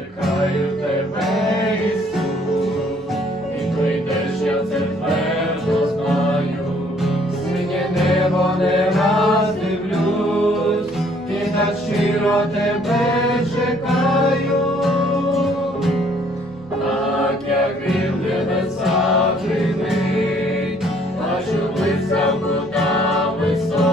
чекаю тебе, Ісус, і прийдеш, я це твердо знаю, синє небо не раз дивлюсь, і так щиро тебе.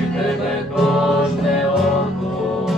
тебе кожне око,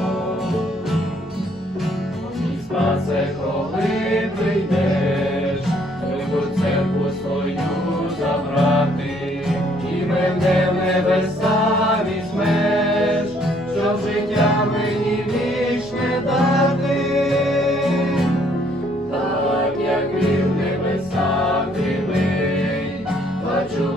і спасе, коли прийде.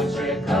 children come.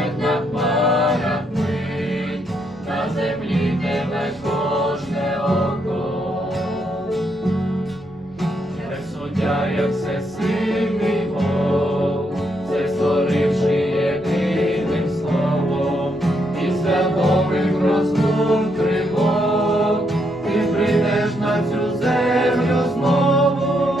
вселяє всесильний Бог, це створивши єдиним словом, після добрих розум тривог, ти прийдеш на цю землю знову,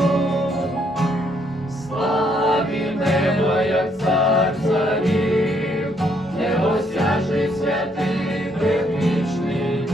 славі неба, як цар царів, не осяжий святий привічний.